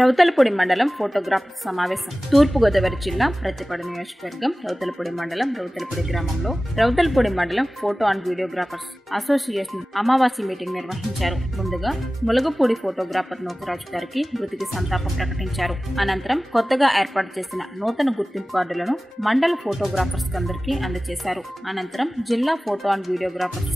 రౌతలపూడి మండలం ఫోటోగ్రాఫర్ సమావేశం. తూర్పుగోదావరి జిల్లా ప్రతిపాడు నియోజకవర్గం రౌతలపూడి మండలం రౌతలపూడి గ్రామంలో రౌతలపూడి మండలం ఫోటో అండ్ వీడియోగ్రాఫర్స్ అసోసియేషన్ అమావాస్య మీటింగ్ నిర్వహించారు. ముందుగా ములగపూడి ఫోటోగ్రాఫర్ నోకరాజు గారికి మృతికి సంతాపం ప్రకటించారు. అనంతరం కొత్తగా ఏర్పాటు చేసిన నూతన గుర్తింపు కార్డులను మండల ఫోటోగ్రాఫర్స్ అందరికీ అందజేశారు. అనంతరం జిల్లా ఫోటో అండ్ వీడియోగ్రాఫర్స్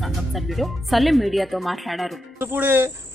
సంఘం సభ్యుడు సల్లి మీడియాతో మాట్లాడారు.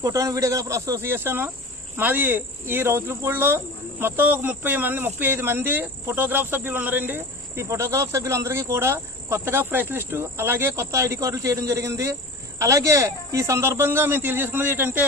ఫోటో అండ్ వీడియోగ్రాఫర్ అసోసియేషన్ మాది ఈ రౌతులపూడిలో మొత్తం ఒక ముప్పై మంది ముప్పై ఐదు మంది ఫోటోగ్రాఫ్ సభ్యులు ఉన్నారండి. ఈ ఫోటోగ్రాఫ్ సభ్యులందరికీ కూడా కొత్తగా ప్రైస్ లిస్టు అలాగే కొత్త ఐడి కార్డులు చేయడం జరిగింది. అలాగే ఈ సందర్భంగా మేము తెలియజేసుకున్నది ఏంటంటే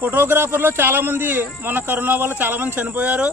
ఫోటోగ్రాఫర్లో చాలా మంది మొన్న కరోనా వల్ల చాలా మంది చనిపోయారు.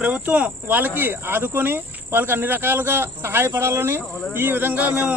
ప్రభుత్వం వాళ్ళకి ఆదుకొని వాళ్ళకి అన్ని రకాలుగా సహాయపడాలని ఈ విధంగా మేము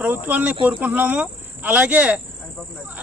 ప్రభుత్వాన్ని కోరుకుంటున్నాము. అలాగే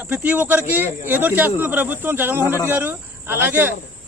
ప్రతి ఒక్కరికి ఏదో చేస్తున్న ప్రభుత్వం జగన్మోహన్ రెడ్డి గారు అలాగే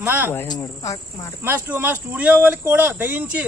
మా మా మా స్టూడియో వాళ్ళకి కూడా దయించి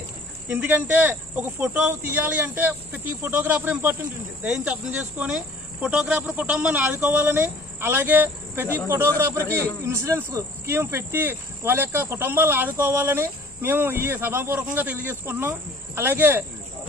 ఎందుకంటే ఒక ఫోటో తీయాలి అంటే ప్రతి ఫోటోగ్రాఫర్ ఇంపార్టెంట్ ఉంది దయించి అర్థం చేసుకొని ఫోటోగ్రాఫర్ కుటుంబాన్ని ఆదుకోవాలని అలాగే ప్రతి ఫోటోగ్రాఫర్కి ఇన్సూరెన్స్ స్కీమ్ పెట్టి వాళ్ళ యొక్క కుటుంబాలను ఆదుకోవాలని మేము ఈ సభాపూర్వకంగా తెలియజేసుకుంటున్నాం. అలాగే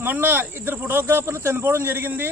మొన్న ఇద్దరు ఫోటోగ్రాఫర్లు చనిపోవడం జరిగింది.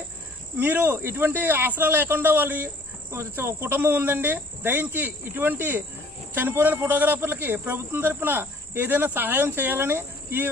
మీరు ఇటువంటి ఆసరా లేకుండా వాళ్ళ కుటుంబం ఉందండి. దయించి ఇటువంటి చనిపోయిన ఫోటోగ్రాఫర్లకి ప్రభుత్వం తరఫున ఏదైనా సహాయం చేయాలని ఈ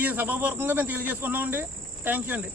ఈ సభాపూర్వకంగా మేము తెలియజేసుకున్నామండి థ్యాంక్ యూ అండి.